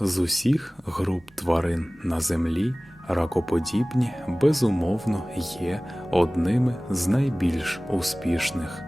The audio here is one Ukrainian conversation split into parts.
З усіх груп тварин на землі ракоподібні безумовно є одними з найбільш успішних.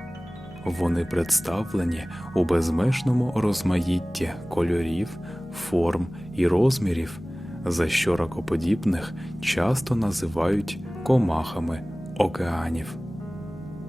Вони представлені у безмежному розмаїтті кольорів, форм і розмірів, за що ракоподібних часто називають комахами океанів.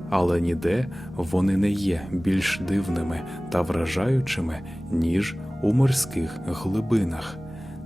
Але ніде вони не є більш дивними та вражаючими, ніж у морських глибинах,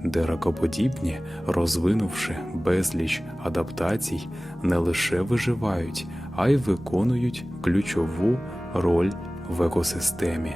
де ракоподібні, розвинувши безліч адаптацій, не лише виживають, а й виконують ключову роль в екосистемі.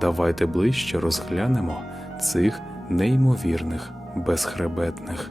Давайте ближче розглянемо цих неймовірних безхребетних.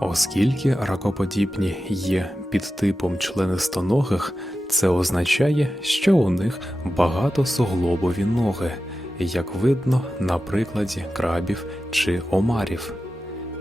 Оскільки ракоподібні є підтипом членистоногих, це означає, що у них багатосуглобові ноги, як видно на прикладі крабів чи омарів.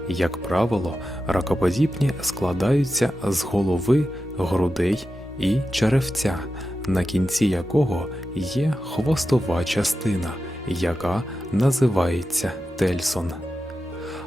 Як правило, ракоподібні складаються з голови, грудей і черевця, на кінці якого є хвостова частина, яка називається тельсон.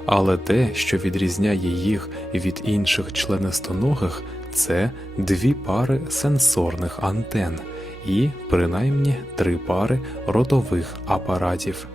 Але те, що відрізняє їх від інших членистоногих, це дві пари сенсорних антен і принаймні три пари ротових апаратів.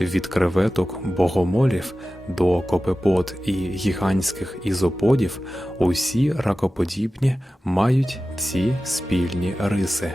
Від креветок богомолів до копепод і гігантських ізоподів усі ракоподібні мають ці спільні риси,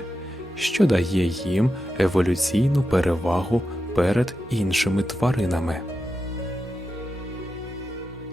що дає їм еволюційну перевагу перед іншими тваринами.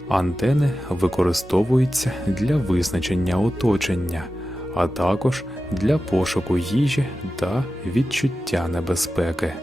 Антени використовуються для визначення оточення, а також для пошуку їжі та відчуття небезпеки.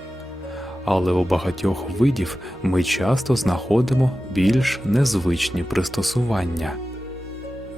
Але у багатьох видів ми часто знаходимо більш незвичні пристосування.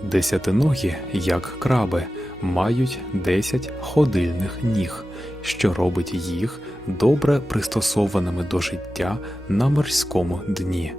Десятиногі, як краби, мають 10 ходильних ніг, що робить їх добре пристосованими до життя на морському дні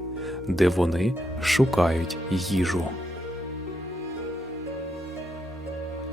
де вони шукають їжу.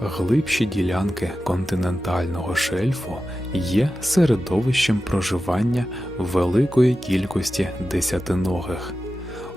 Глибші ділянки континентального шельфу є середовищем проживання великої кількості десятиногих,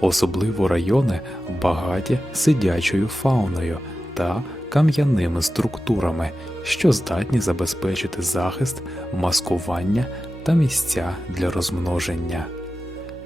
особливо райони багаті сидячою фауною та кам'яними структурами, що здатні забезпечити захист, маскування та місця для розмноження.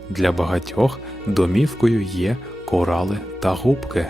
Для багатьох домівкою є корали та губки.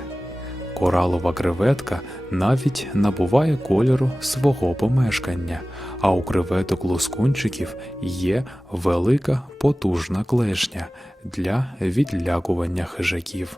Коралова креветка навіть набуває кольору свого помешкання, а у креветок лускунчиків є велика потужна клешня для відлякування хижаків.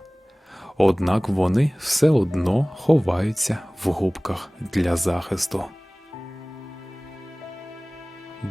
Однак вони все одно ховаються в губках для захисту.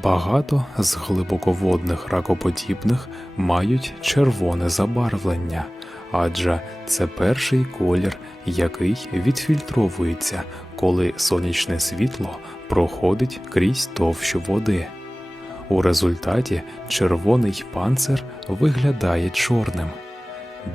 Багато з глибоководних ракоподібних мають червоне забарвлення, адже це перший колір, який відфільтровується, коли сонячне світло проходить крізь товщу води. У результаті червоний панцир виглядає чорним.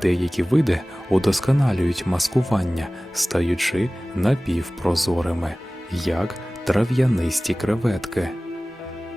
Деякі види удосконалюють маскування, стаючи напівпрозорими, як трав'янисті креветки.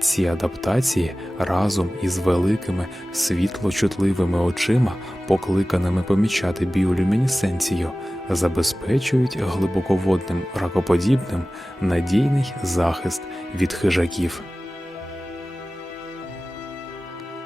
Ці адаптації разом із великими світлочутливими очима, покликаними помічати біолюмінесценцію, забезпечують глибоководним ракоподібним надійний захист від хижаків.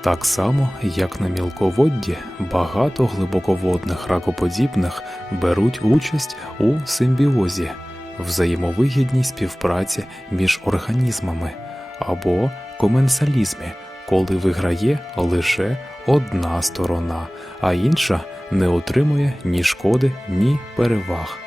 Так само, як на мілководді, багато глибоководних ракоподібних беруть участь у симбіозі, взаємовигідній співпраці між організмами або коменсалізмі, коли виграє лише одна сторона, а інша не отримує ні шкоди, ні переваг.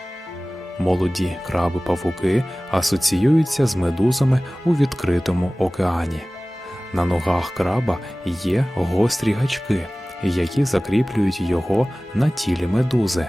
Молоді краби-павуки асоціюються з медузами у відкритому океані. На ногах краба є гострі гачки, які закріплюють його на тілі медузи.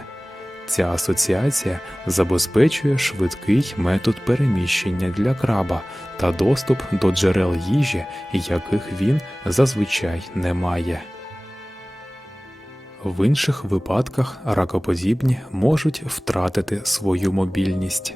Ця асоціація забезпечує швидкий метод переміщення для краба та доступ до джерел їжі, яких він зазвичай не має. В інших випадках ракоподібні можуть втратити свою мобільність.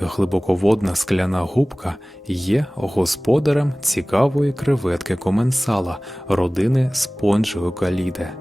Глибоководна скляна губка є господарем цікавої креветки коменсала родини спонжеокаліде.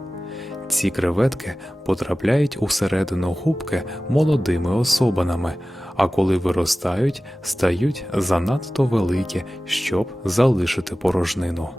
Ці креветки потрапляють усередину губки молодими особинами, а коли виростають, стають занадто великі, щоб залишити порожнину.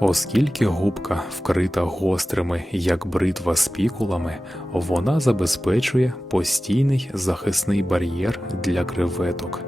Оскільки губка вкрита гострими, як бритва спікулами, вона забезпечує постійний захисний бар'єр для креветок.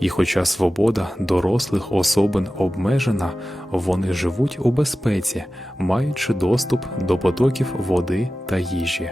І хоча свобода дорослих особин обмежена, вони живуть у безпеці, маючи доступ до потоків води та їжі,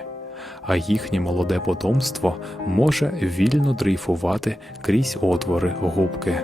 а їхнє молоде потомство може вільно дрейфувати крізь отвори губки.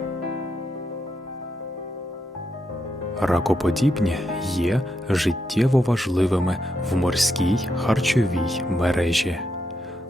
Ракоподібні є життєво важливими в морській харчовій мережі.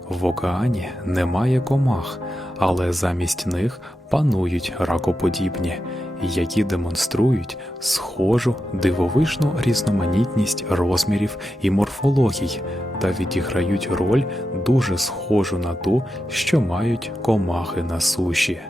В океані немає комах, але замість них панують ракоподібні, які демонструють схожу дивовижну різноманітність розмірів і морфологій та відіграють роль дуже схожу на ту, що мають комахи на суші.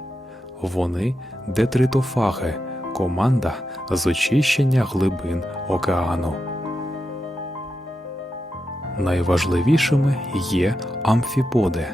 Вони детритофаги, команда з очищення глибин океану. Найважливішими є амфіподи,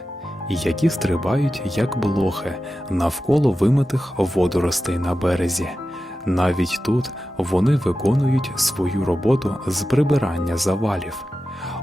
які стрибають як блохи навколо вимитих водоростей на березі. Навіть тут вони виконують свою роботу з прибирання завалів.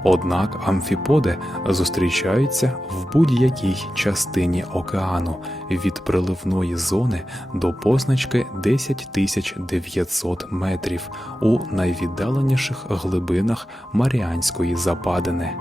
Однак амфіподи зустрічаються в будь-якій частині океану від приливної зони до позначки 10900 метрів у найвіддаленіших глибинах Маріанської западини.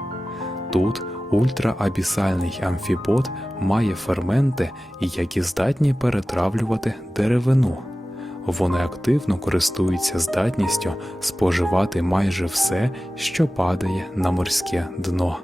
Тут ультраабісальний амфіпод має ферменти, які здатні перетравлювати деревину. Вони активно користуються здатністю споживати майже все, що падає на морське дно,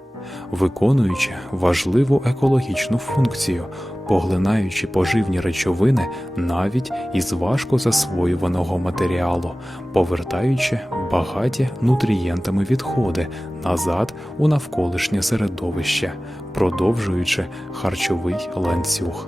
виконуючи важливу екологічну функцію, поглинаючи поживні речовини навіть із важко засвоюваного матеріалу, повертаючи багаті нутрієнтами відходи назад у навколишнє середовище, продовжуючи харчовий ланцюг.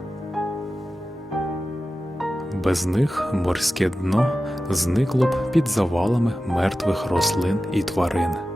Без них морське дно зникло б під завалами мертвих рослин і тварин.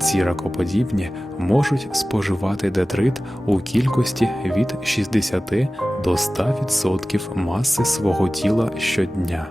Ці ракоподібні можуть споживати детрит у кількості від 60 до 100% маси свого тіла щодня.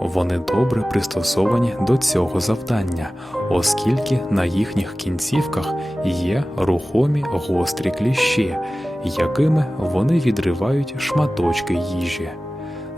Вони добре пристосовані до цього завдання, оскільки на їхніх кінцівках є рухомі гострі кліщі, якими вони відривають шматочки їжі.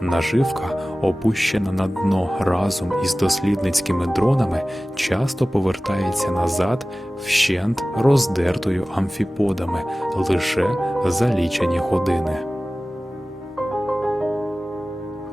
Наживка, опущена на дно разом із дослідницькими дронами, часто повертається назад вщент роздертою амфіподами лише за лічені години.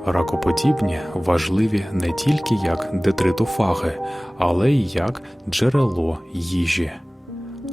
Ракоподібні важливі не тільки як детритофаги, але й як джерело їжі.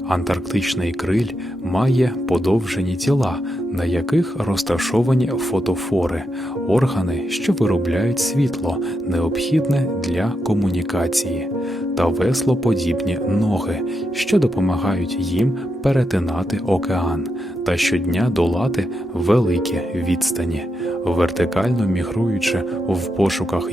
Антарктичний криль має подовжені тіла, на яких розташовані фотофори, органи, що виробляють світло, необхідне для комунікації, та веслоподібні ноги, що допомагають їм перетинати океан та щодня долати великі відстані, вертикально мігруючи в пошуках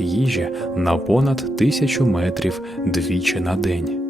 їжі на понад тисячу метрів двічі на день.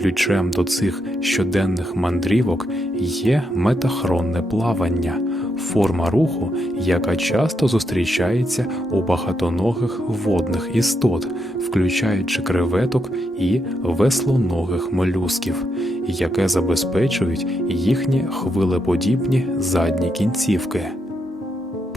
Ключем до цих щоденних мандрівок є метахронне плавання, форма руху, яка часто зустрічається у багатоногих водних істот, включаючи креветок і веслоногих молюсків, яке забезпечують їхні хвилеподібні задні кінцівки.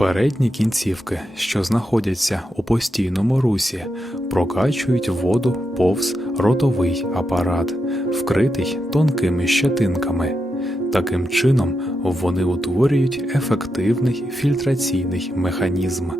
Передні кінцівки, що знаходяться у постійному русі, прокачують воду повз ротовий апарат, вкритий тонкими щетинками. Таким чином вони утворюють ефективний фільтраційний механізм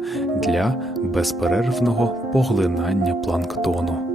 для безперервного поглинання планктону.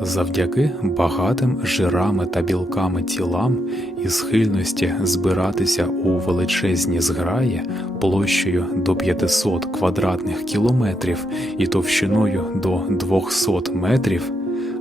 Завдяки багатим жирами та білками тілам і схильності збиратися у величезні зграї площею до 500 квадратних кілометрів і товщиною до 200 метрів,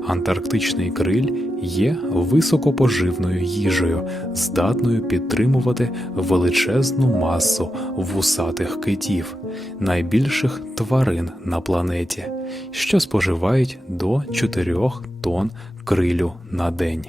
антарктичний криль є високопоживною їжею, здатною підтримувати величезну масу вусатих китів, найбільших тварин на планеті, що споживають до 4 тонн крилю на день.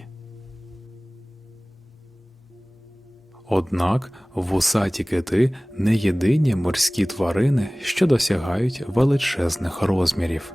Однак вусаті кити не єдині морські тварини, що досягають величезних розмірів.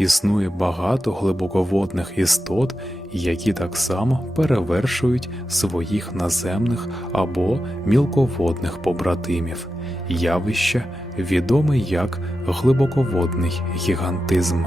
Існує багато глибоководних істот, які так само перевершують своїх наземних або мілководних побратимів, явище відоме як глибоководний гігантизм.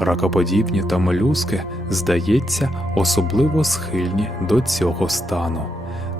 Ракоподібні та молюски, здається, особливо схильні до цього стану.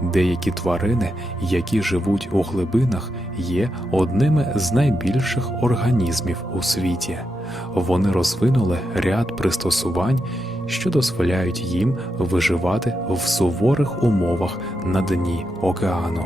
Деякі тварини, які живуть у глибинах, є одними з найбільших організмів у світі. Вони розвинули ряд пристосувань, що дозволяють їм виживати в суворих умовах на дні океану.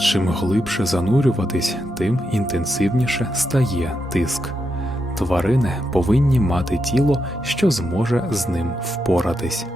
Чим глибше занурюватись, тим інтенсивніше стає тиск. Тварини повинні мати тіло, що зможе з ним впоратись,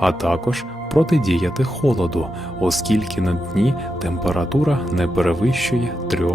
а також протидіяти холоду, оскільки на дні температура не перевищує 3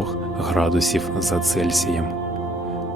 градусів за Цельсієм.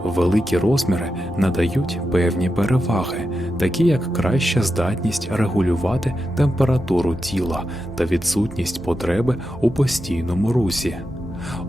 Великі розміри надають певні переваги, такі як краща здатність регулювати температуру тіла та відсутність потреби у постійному русі.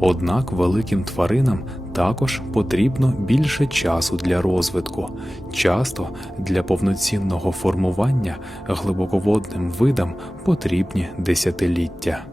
Однак великим тваринам також потрібно більше часу для розвитку. Часто для повноцінного формування глибоководним видам потрібні десятиліття.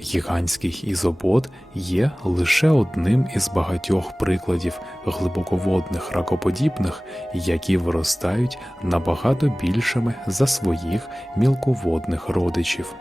Гігантський ізопод є лише одним із багатьох прикладів глибоководних ракоподібних, які виростають набагато більшими за своїх мілководних родичів.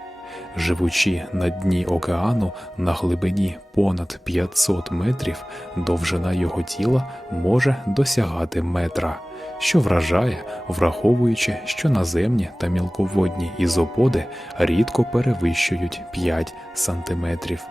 Живучи на дні океану на глибині понад 500 метрів, довжина його тіла може досягати метра, що вражає, враховуючи, що наземні та мілководні ізоподи рідко перевищують 5 сантиметрів.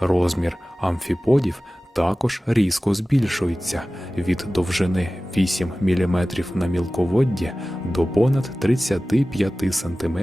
Розмір амфіподів також різко збільшується від довжини 8 мм на мілководді до понад 35 см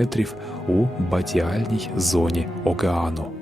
у батіальній зоні океану.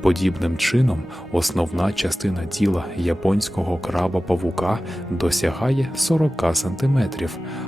Подібним чином, основна частина тіла японського краба павука досягає 40 см,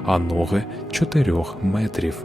а ноги 4 метрів.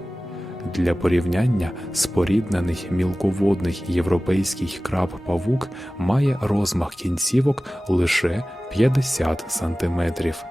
Для порівняння споріднений мілководний європейський краб-павук має розмах кінцівок лише 50 сантиметрів.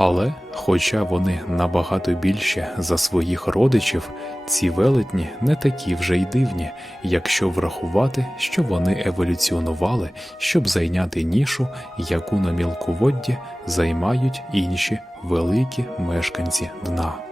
Але, хоча вони набагато більше за своїх родичів, ці велетні не такі вже й дивні, якщо врахувати, що вони еволюціонували, щоб зайняти нішу, яку на мілководді займають інші великі мешканці дна.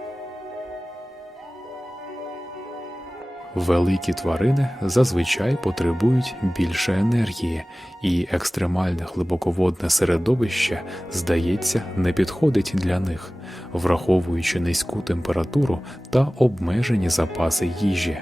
Великі тварини зазвичай потребують більше енергії, і екстремальне глибоководне середовище, здається, не підходить для них, враховуючи низьку температуру та обмежені запаси їжі.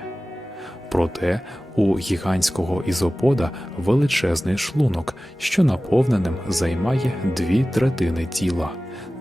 Проте у гігантського ізопода величезний шлунок, що наповненим займає дві третини тіла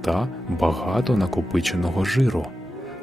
та багато накопиченого жиру.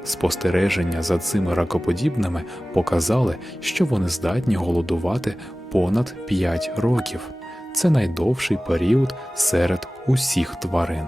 Спостереження за цими ракоподібними показали, що вони здатні голодувати понад 5 років. Це найдовший період серед усіх тварин.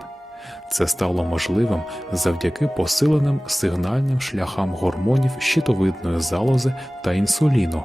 Це стало можливим завдяки посиленим сигнальним шляхам гормонів щитовидної залози та інсуліну,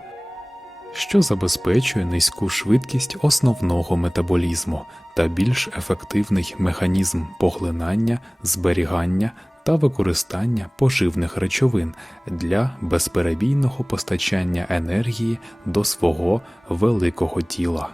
що забезпечує низьку швидкість основного метаболізму та більш ефективний механізм поглинання, зберігання та використання поживних речовин для безперебійного постачання енергії до свого великого тіла.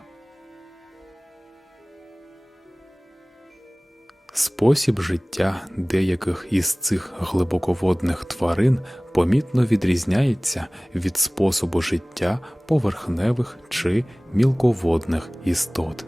Спосіб життя деяких із цих глибоководних тварин помітно відрізняється від способу життя поверхневих чи мілководних істот.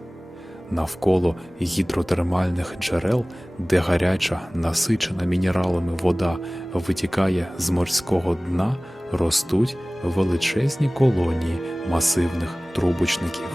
Навколо гідротермальних джерел, де гаряча, насичена мінералами вода витікає з морського дна, ростуть величезні колонії масивних трубочників.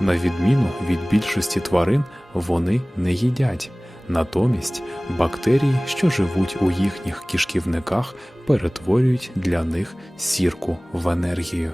На відміну від більшості тварин, вони не їдять. Натомість бактерії, що живуть у їхніх кишківниках, перетворюють для них сірку в енергію.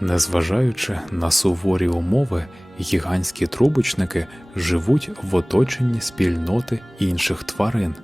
Незважаючи на суворі умови, гігантські трубочники живуть в оточенні спільноти інших тварин.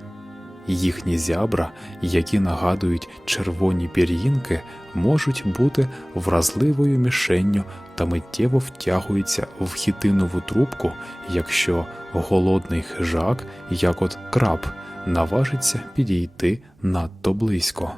Їхні зябра, які нагадують червоні пір'їнки, можуть бути вразливою мішенню та миттєво втягуються в хітинову трубку, якщо голодний хижак, як от краб, наважиться підійти надто близько.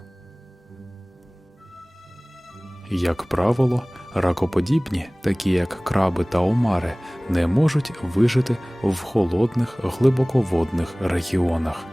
Як правило, ракоподібні, такі як краби та омари, не можуть вижити в холодних глибоководних регіонах.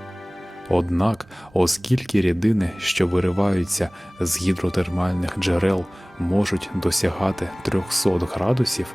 Однак, оскільки рідини, що вириваються з гідротермальних джерел, можуть досягати 300 градусів,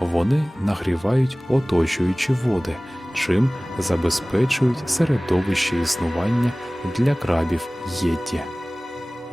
вони нагрівають оточуючі води, чим забезпечують середовище існування для крабів єті.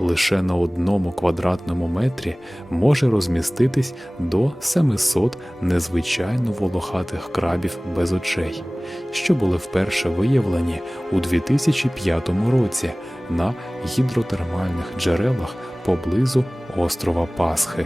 Лише на одному квадратному метрі може розміститись до 700 незвичайно волохатих крабів без очей, що були вперше виявлені у 2005 році на гідротермальних джерелах поблизу острова Пасхи.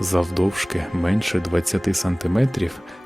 Завдовжки менше 20 см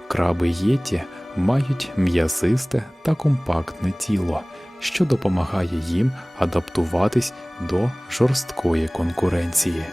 краби єті мають м'ясисте та компактне тіло, що допомагає їм адаптуватись до жорсткої конкуренції.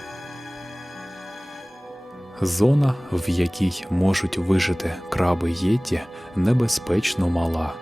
Зона, в якій можуть вижити краби єті, небезпечно мала.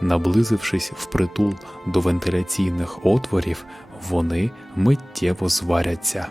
Наблизившись впритул до вентиляційних отворів, вони миттєво зваряться.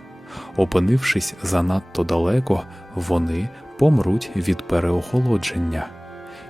Опинившись занадто далеко, вони помруть від переохолодження.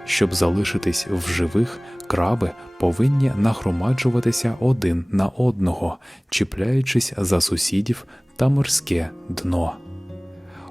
Щоб залишитись в живих, краби повинні нагромаджуватися один на одного, чіпляючись за сусідів та морське дно.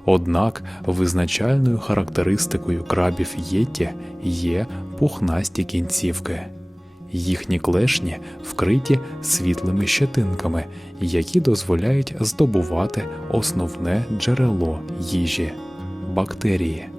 Однак визначальною характеристикою крабів єті є пухнасті кінцівки. Їхні клешні вкриті світлими щетинками, які дозволяють здобувати основне джерело їжі бактерії.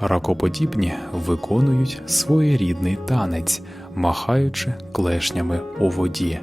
Ракоподібні виконують своєрідний танець, махаючи клешнями у воді,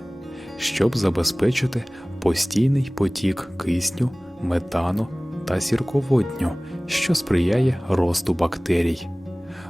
щоб забезпечити постійний потік кисню, метану та сірководню, що сприяє росту бактерій.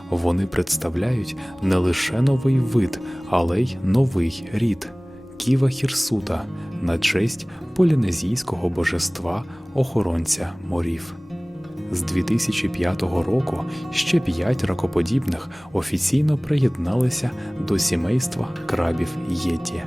Вони представляють не лише новий вид, але й новий рід Ківа Хірсута на честь полінезійського божества охоронця морів. З 2005 року ще п'ять ракоподібних офіційно приєдналися до сімейства крабів Єті.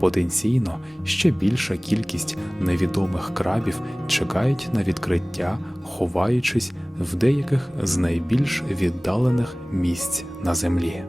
Потенційно ще більша кількість невідомих крабів чекають на відкриття, ховаючись в деяких з найбільш віддалених місць на землі.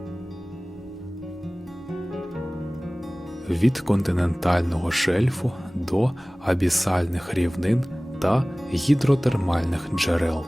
Від континентального шельфу до абісальних рівнин та гідротермальних джерел.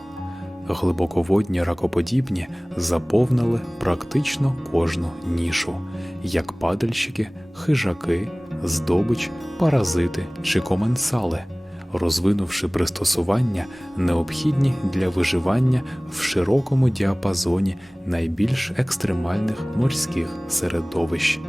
Глибоководні ракоподібні заповнили практично кожну нішу, як падальщики, хижаки, здобич, паразити чи коменсали, розвинувши пристосування, необхідні для виживання в широкому діапазоні найбільш екстремальних морських середовищ.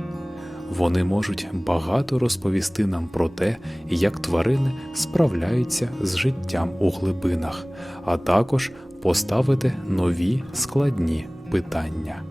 Вони можуть багато розповісти нам про те, як тварини справляються з життям у глибинах, а також поставити нові складні питання.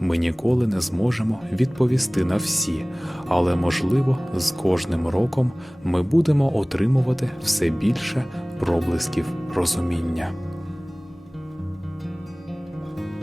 Ми ніколи не зможемо відповісти на всі, але можливо, з кожним роком ми будемо отримувати все більше проблисків розуміння.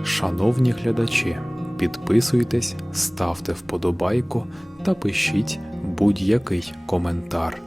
Шановні глядачі, підписуйтесь, ставте вподобайку та пишіть будь-який коментар.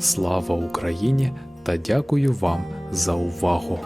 Слава Україні та дякую вам за увагу!